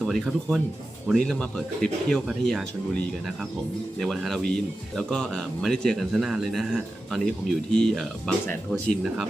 สวัสดีครับทุกคน วันนี้เรามาเปิดคลิปเที่ยวพัทยาชลบุรีกันนะครับผมในวันฮาโลวีน แล้วก็ไม่ได้เจอกันซะนานเลยนะฮะ ตอนนี้ผมอยู่ที่บางแสนโทชินนะครับ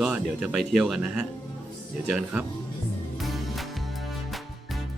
ก็เดี๋ยวจะไปเที่ยวกันนะฮะ เดี๋ยวเจอกันครับ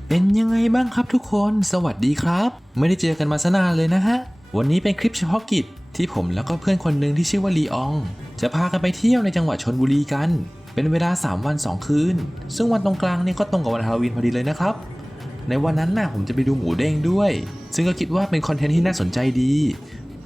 เป็นยังไงบ้างครับทุกคน สวัสดีครับ ไม่ได้เจอกันมาซะนานเลยนะฮะ วันนี้เป็นคลิปเฉพาะกิจที่ผมแล้วก็เพื่อนคนหนึ่งที่ชื่อว่าลีออง จะพากันไปเที่ยวในจังหวัดชนบุรีกัน เป็นเวลา 3 วัน 2 คืน ซึ่งวันตรงกลางเนี่ยก็ตรงกับวันฮาโลวีนพอดีเลยนะครับ ในวันนั้นน่ะผมจะไปดูหมูเด้งด้วย ซึ่งก็คิดว่าเป็นคอนเทนต์ที่น่าสนใจดี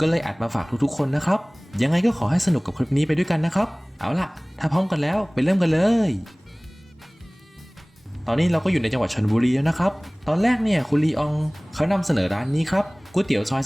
ก็เลยอัดมาฝากทุกๆ คนนะครับ ยังไงก็ขอให้สนุกกับคลิปนี้ไปด้วยกันนะครับ เอาล่ะ ถ้าพร้อมกันแล้วไปเริ่มกันเลย ตอนนี้เราก็อยู่ในจังหวัดชลบุรีแล้วนะครับ ตอนแรกเนี่ยคุณลีอองเขานำเสนอร้านนี้ครับก๋วยเตี๋ยวซอย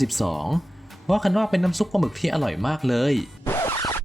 12 ว่ากันว่าเป็นน้ำซุปปลาหมึกที่อร่อยมากเลย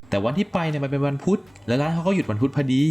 แต่วันที่ไปเนี่ยมันเป็นวันพุธ และร้านเขาก็หยุดวันพุธพอดี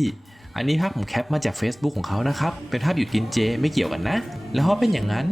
อันนี้ภาพผมแคปมาจาก Facebook ของเขานะครับ เป็นภาพหยุดกินเจไม่เกี่ยวกันนะ แล้วพอเป็นอย่างนั้น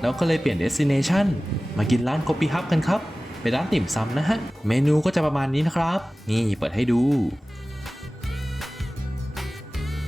เราก็เลยเปลี่ยน destination มากินร้าน c o ปี้ฮับกันครับ เป็นร้านติ่มซำนะฮะ เมนูก็จะประมาณนี้นะครับ นี่เปิดให้ดู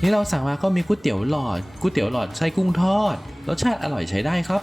นี่เราสั่งมาก็มีก๋วยเตี๋ยวหลอดก๋วยเตี๋ยวหลอดไส้กุ้งทอด รสชาติอร่อยใช้ได้ครับ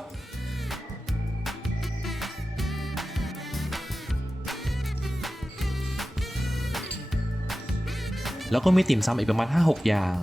แล้วก็มีติ่มซำอีกประมาณ 5-6 อย่าง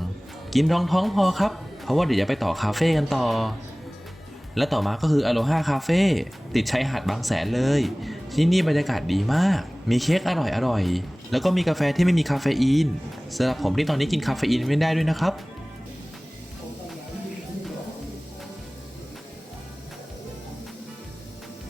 กินรองท้องพอครับ เพราะว่าเดี๋ยวจะไปต่อคาเฟ่กันต่อ และต่อมาก็คืออโลฮาคาเฟ่ติดชายหาดบางแสนเลย ที่นี่บรรยากาศดีมาก มีเค้กอร่อยอร่อยๆแล้วก็มีกาแฟที่ไม่มีคาเฟอีนสำหรับผมที่ตอนนี้กินคาเฟอีนไม่ได้ด้วยนะครับ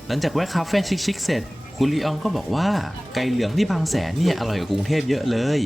หลังจากแวะคาเฟ่ชิคๆเสร็จ คุณลีอองก็บอกว่าไก่เหลืองที่บางแสนเนี่ยอร่อยกว่ากรุงเทพเยอะเลย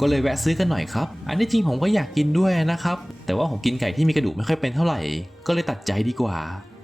ก็เลยแวะซื้อกันหน่อยครับ อันนี้จริงผมก็อยากกินด้วยนะครับ แต่ว่าผมกินไก่ที่มีกระดูกไม่ค่อยเป็นเท่าไหร่ ก็เลยตัดใจดีกว่า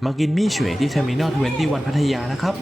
มากินมี่เฉวยที่เทอร์มินอล21พัทยานะครับ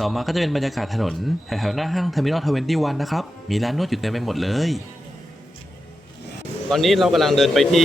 ต่อมาก็จะเป็นบรรยากาศถนนแถวๆหน้าห้างเทอร์มินอล21นนะครับ มีร้านนวดอยู่เต็มไปหมดเลย ตอนนี้เรากำลังเดินไปที่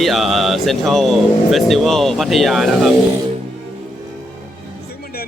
เซ็นทรัลเฟสติวัลพัทยานะครับ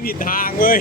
ผิดทางเว้ย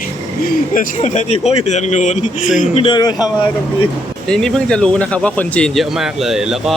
แต่แต่ที่พวกอยู่ทางนู้นซึ่งมึงเดินมาทำอะไรตรงนี้ทีนี้เพิ่งจะรู้นะครับว่าคนจีนเยอะมากเลย แล้วก็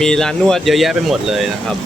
มีร้านนวดเยอะแยะไปหมดเลยนะครับ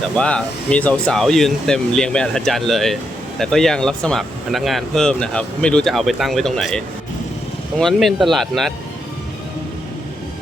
แต่ว่ามีสาวๆยืนเต็มเรียงเป็นอัศจรรย์เลย แต่ก็ยังรับสมัครพนักงานเพิ่มนะครับ ไม่รู้จะเอาไปตั้งไว้ตรงไหน ตรงนั้นเป็นตลาดนัด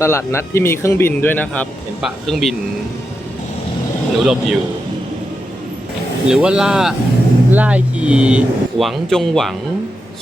ตลาดนัดที่มีเครื่องบินด้วยนะครับ เห็นปะเครื่องบินหนูหลบอยู่ หรือว่าล่า ล่าฮีหวังจงหวัง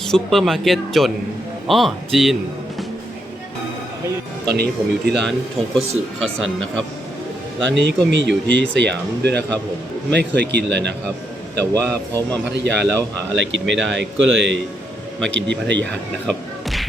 ซูเปอร์มาร์เก็ตจนอ้อจีน ตอนนี้ผมอยู่ที่ร้านทงคสึคาซันนะครับ ร้านนี้ก็มีอยู่ที่สยามด้วยนะครับผมไม่เคยกินเลยนะครับ แต่ว่าพอมาพัทยาแล้วหาอะไรกินไม่ได้ก็เลยมากินที่พัทยานะครับ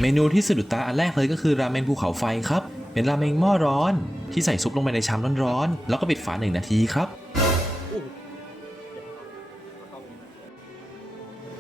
เมนูที่สะดุดตาอันแรกเลยก็คือราเมงภูเขาไฟครับ เป็นราเมงหม้อร้อน ที่ใส่ซุปลงไปในชามร้อนๆแล้วก็ปิดฝาหนึ่งนาทีครับ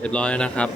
เรียบร้อยนะครับ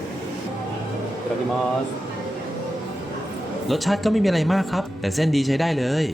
กราติมอสรสชาติก็ไม่มีอะไรมากครับ แต่เส้นดีใช้ได้เลย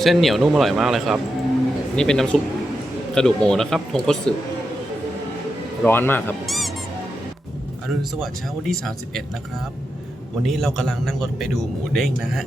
เส้นเหนียวนุ่มอร่อยมากเลยครับ นี่เป็นน้ำซุปกระดูกหมูนะครับทงคัตสึร้อนมากครับอรุณสวัสดิ์เช้าวันที่ 31 นะครับ วันนี้เรากำลังนั่งรถไปดูหมูเด้งนะฮะ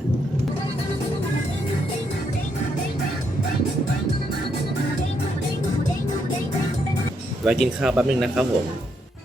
ไว้กินข้าวแป๊บนึงนะครับผม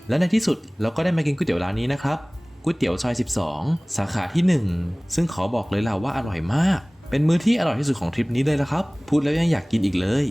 และในที่สุดเราก็ได้มากินก๋วยเตี๋ยวร้านนี้นะครับก๋วยเตี๋ยวซอย 12 สาขาที่ 1 ซึ่งขอบอกเลยล่ะว่าอร่อยมาก เป็นมื้อที่อร่อยที่สุดของทริปนี้เลยละครับ พูดแล้วยังอยากกินอีกเลย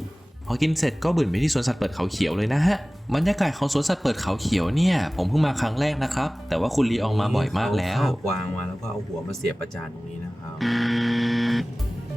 พอกินเสร็จก็บิ่นไปที่สวนสัตว์เปิดเขาเขียวเลยนะฮะบรรยากาศของสวนสัตว์เปิดเขาเขียวเนี่ย ผมเพิ่งมาครั้งแรกนะครับ แต่ว่าคุณลีอองมาบ่อยมากแล้วเอวางมาแล้วก็เอาหัวมาเสียบประจานตรงนี้นะครับ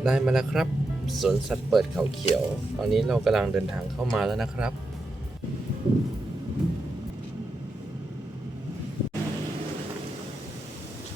ได้มาแล้วครับสวนสัตว์เปิดเขาเขียว ตอนนี้เรากำลังเดินทางเข้ามาแล้วนะครับ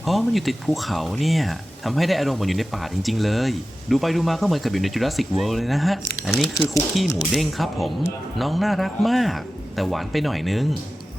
เพราะมันอยู่ติดภูเขาเนี่ยทำให้ได้อารมณ์เหมือนอยู่ในป่าจริง ๆ เลย ดูไปดูมาก็เหมือนกับอยู่ในจูราสสิกเวิลด์เลยนะฮะ อันนี้คือคุกกี้หมูเด้งครับผม น้องน่ารักมาก แต่หวานไปหน่อยนึง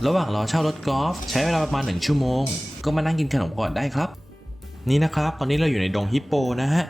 ระหว่างรอเช่ารถกอล์ฟใช้เวลาประมาณ 1 ชั่วโมง ก็มานั่งกินขนมก่อนได้ครับ นี่นะครับ ตอนนี้เราอยู่ในดงฮิปโปนะฮะ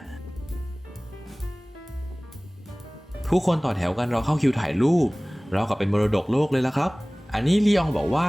ผู้คนต่อแถวกันรอเข้าคิวถ่ายรูป เรากับเป็นมรดกโลกเลยละครับ อันนี้ลีอองบอกว่า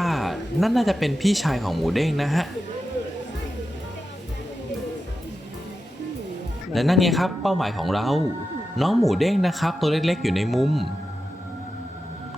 นั่นน่าจะเป็นพี่ชายของหมูเด้งนะฮะ และนั่นไงครับเป้าหมายของเรา น้องหมูเด้งนะครับ ตัวเล็กๆอยู่ในมุม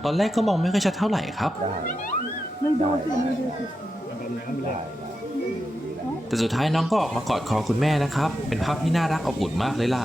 ตอนแรกก็มองไม่ค่อยชัดเท่าไหร่ครับ ไม่ดูสิไม่ดูสิแต่สุดท้ายน้องก็ออกมากอดคอคุณแม่นะครับ เป็นภาพที่น่ารักอบอุ่นมากเลยล่ะ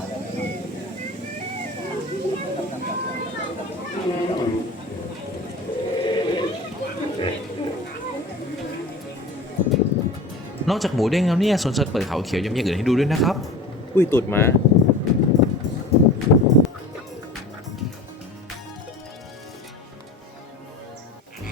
นอกจากหมูเด้งแล้วเนี่ยสวนสัตว์เปิดเขาเขียวยังมีอย่างอื่นให้ดูด้วยนะครับ อุ้ยตุดมา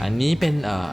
อันนี้เป็นเอ่อ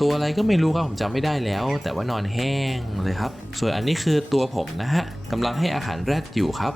ตัวอะไรก็ไม่รู้ครับผมจำไม่ได้แล้ว แต่ว่านอนแห้งเลยครับ ส่วนอันนี้คือตัวผมนะฮะกำลังให้อาหารแรดอยู่ครับ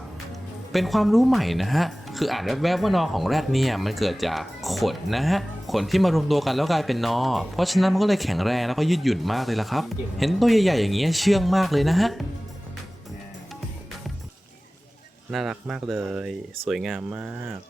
เป็นความรู้ใหม่นะฮะคืออ่านแวบๆว่านอของแรดเนี่ยมันเกิดจากขนนะฮะขนที่มารวมตัวกันแล้วกลายเป็นนอ เพราะฉะนั้นมันก็เลยแข็งแรงแล้วก็ยืดหยุ่นมากเลยละครับ เห็นตัวใหญ่ๆอย่างเงี้ยเชื่องมากเลยนะฮะ น่ารักมากเลย สวยงามมาก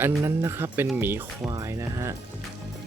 อันนั้นนะครับเป็นหมีควายนะฮะ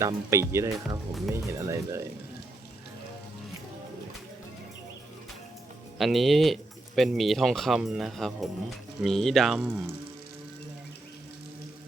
ดำปีเลยครับ ผมไม่เห็นอะไรเลยอันนี้เป็นหมีทองคำนะครับผมหมีดำ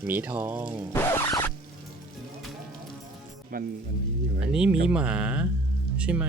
หมีทอง มันมันนี่อยู่อันนี้หมีหมาใช่ไหม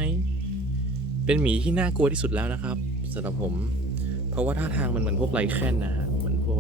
เป็นหมีที่น่ากลัวที่สุดแล้วนะครับสำหรับผม เพราะว่าท่าทางมันเหมือนพวกไลแคนนะฮะเหมือนพวก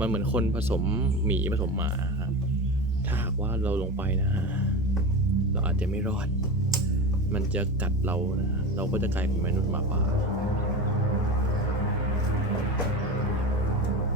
มันเหมือนคนผสมหมีผสมหมาครับ ถ้าหากว่าเราลงไปนะฮะเราอาจจะไม่รอด มันจะกัดเรานะเราก็จะกลายเป็นมนุษย์หมาป่า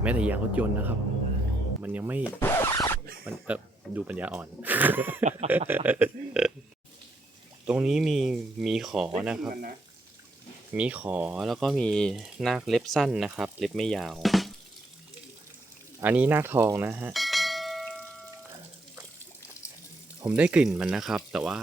แม้แต่ยางรถยนต์นะครับ มันยังไม่มันเออ ดูปัญญาอ่อน ตรงนี้มีมีขอนะครับมันนะมีขอแล้วก็มีนาคเล็บสั้นนะครับ เล็บไม่ยาว อันนี้นาคทองนะฮะ ผมได้กลิ่นมันนะครับ แต่ว่า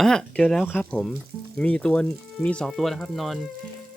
อะเจอแล้วครับผมมีตัวมีสองตัวนะครับ นอน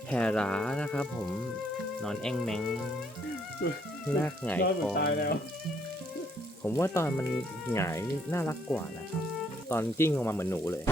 แผ่หรานะครับ ผมนอนแองแมงนาคหงายรอดคสุอดตายแล้ว ผมว่าตอนมันหงายน่ารักกว่านะครับ ตอนจิ้งออกมาเหมือนหนูเลย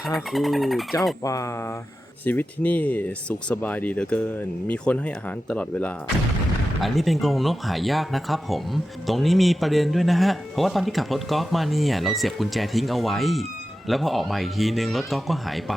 ข้าคือเจ้าป่าชีวิตที่นี่สุขสบายดีเหลือเกิน มีคนให้อาหารตลอดเวลา อันนี้เป็นกรงนกหายากนะครับผม ตรงนี้มีประเด็นด้วยนะฮะ เพราะว่าตอนที่ขับรถกอล์ฟมาเนี่ย เราเสียบกุญแจทิ้งเอาไว้ แล้วพอออกมาอีกทีนึงรถกอล์ฟก็หายไป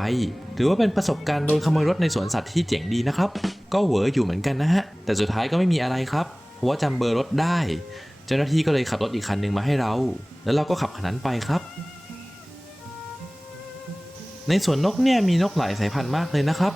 ถือว่าเป็นประสบการณ์โดนขโมยรถในสวนสัตว์ที่เจ๋งดีนะครับ ก็เหวออยู่เหมือนกันนะฮะ แต่สุดท้ายก็ไม่มีอะไรครับ เพราะว่าจำเบอร์รถได้ เจ้าหน้าที่ก็เลยขับรถอีกคันหนึ่งมาให้เรา แล้วเราก็ขับคันนั้นไปครับ ในสวนนกเนี่ยมีนกหลายสายพันธุ์มากเลยนะครับ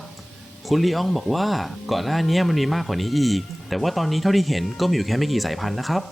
คุณลีอองบอกว่าก่อนหน้านี้มันมีมากกว่านี้อีก แต่ว่าตอนนี้เท่าที่เห็นก็มีอยู่แค่ไม่กี่สายพันธุ์นะครับ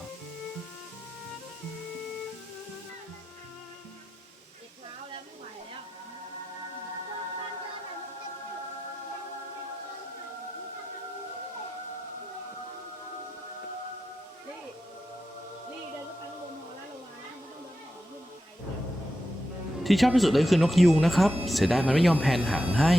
ที่ชอบที่สุดเลยคือนกยูงนะครับ เสียดายมันไม่ยอมแพนหางให้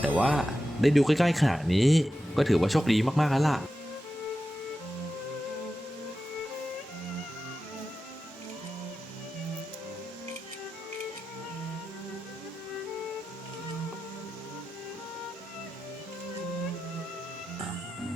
แต่ว่าได้ดูใกล้ๆขนาดนี้ ก็ถือว่าโชคดีมากๆแล้วล่ะ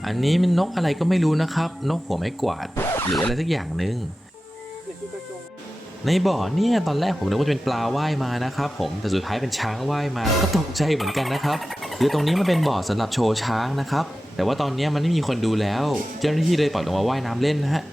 อันนี้เป็นนกอะไรก็ไม่รู้นะครับ นกหัวไม้กวาด หรืออะไรสักอย่างหนึ่ง ในบ่อเนี่ยตอนแรกผมนึกว่าจะเป็นปลาว่ายมานะครับผมแต่สุดท้ายเป็นช้างว่ายมาก็ตกใจเหมือนกันนะครับคือตรงนี้มันเป็นบ่อสำหรับโชว์ช้างนะครับ แต่ว่าตอนนี้มันไม่มีคนดูแล้ว เจ้าหน้าที่เลยปล่อยลงมาว่ายน้ำเล่นนะฮะ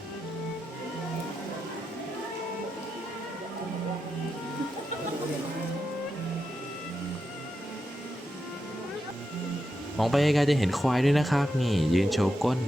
มองไปไกลจะเห็นควายด้วยนะครับ นี่ยืนโชว์ก้น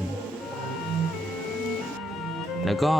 แล้วก็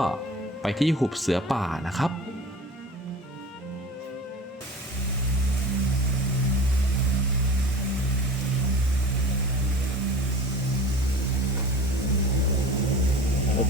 ไปที่หุบเสือป่านะครับ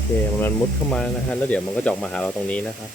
เคมันมุดเข้ามานะฮะแล้วเดี๋ยวมันก็จะออกมาหาเราตรงนี้นะครับ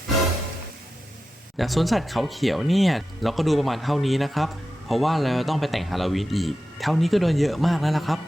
จากสวนสัตว์เขาเขียวเนี่ยเราก็ดูประมาณเท่านี้นะครับ เพราะว่าเราต้องไปแต่งฮาโลวีนอีก เท่านี้ก็โดนเยอะมากแล้วล่ะครับ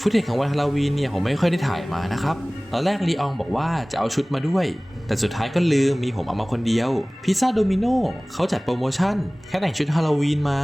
ฟุตเทจของวันฮาโลวีนเนี่ยผมไม่ค่อยได้ถ่ายมานะครับตอนแรกลีอองบอกว่าจะเอาชุดมาด้วย แต่สุดท้ายก็ลืมมีผมเอามาคนเดียวพิซซ่าโดมิโนเขาจัดโปรโมชั่น แค่แต่งชุดฮาโลวีนมา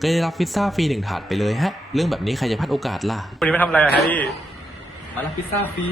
ก็ได้รับพิซซ่าฟรีหนึ่งถาดไปเลยฮะ เรื่องแบบนี้ใครจะพลาดโอกาสล่ะวันนี้มาทำอะไรอะแฮร์รี่ มารับพิซซ่าฟรี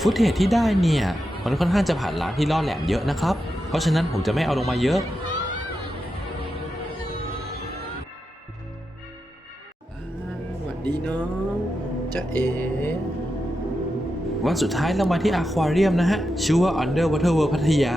ฟุตเทจที่ได้เนี่ย มันค่อนข้างจะผ่านร้านที่ล่อแหลมเยอะนะครับ เพราะฉะนั้นผมจะไม่เอาลงมาเยอะ สวัสดีน้องจ๊ะเอ๋วันสุดท้ายเรามาที่อควาเรียมนะฮะ ชื่อว่า Underwater World พัทยา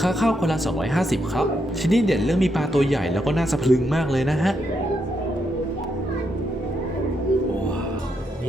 ค่าเข้าคนละ 250 ครับ ที่นี่เด่นเรื่องมีปลาตัวใหญ่แล้วก็น่าสะพรึงมากเลยนะฮะ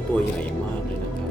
ตัวใหญ่มากเลยนะครับ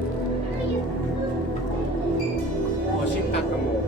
โอชิตากระโมง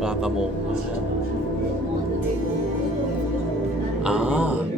ปลากระมงนะฮะอ่า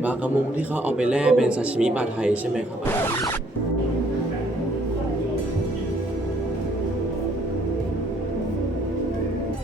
ปลากระมงที่เขาเอาไปแล่เป็นซาชิมิปลาไทยใช่ไหมครับอันนี้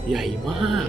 ใหญ่มาก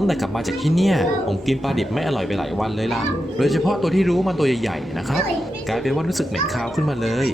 ตั้งแต่กลับมาจากที่เนี่ย ผมกินปลาดิบไม่อร่อยไปหลายวันเลยล่ะ โดยเฉพาะตัวที่รู้มันตัวใหญ่ๆนะครับ กลายเป็นว่ารู้สึกเหม็นคาวขึ้นมาเลย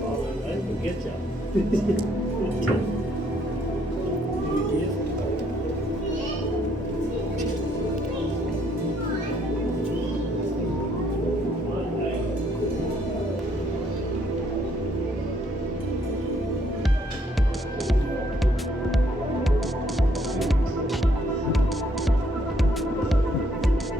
โอ้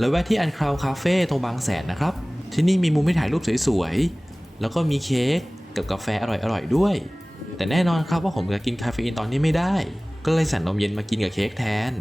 แล้วแวะที่อันคราวคาเฟ่ตรงบางแสนนะครับ ที่นี่มีมุมให้ถ่ายรูปสวยๆ แล้วก็มีเค้กกับกาแฟอร่อยๆด้วย แต่แน่นอนครับว่าผมจะกินคาเฟอีนตอนนี้ไม่ได้ ก็เลยสั่งนมเย็นมากินกับเค้กแทน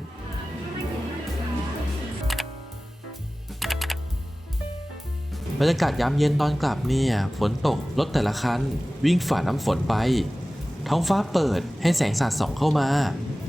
บรรยากาศยามเย็นตอนกลับเนี่ยฝนตกรถแต่ละคัน วิ่งฝ่าน้ำฝนไป ท้องฟ้าเปิดให้แสงสาดส่องเข้ามา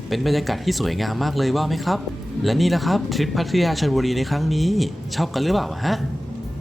เป็นบรรยากาศที่สวยงามมากเลยว่าไหมครับ และนี่แหละครับทริปพัทยาชลบุรีในครั้งนี้ ชอบกันหรือเปล่าฮะ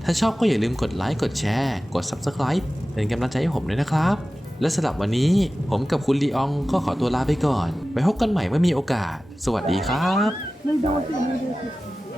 ถ้าชอบก็อย่าลืมกดไลค์กดแชร์กด Subscribe เป็นกำลังใจให้ผมด้วยนะครับ และสำหรับวันนี้ผมกับคุณลีอองก็ขอตัวลาไปก่อน ไปพบกันใหม่เมื่อมีโอกาส สวัสดีครับ ไม่โดนสิไม่ดนสิ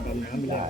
ดำน้ำไม่ได้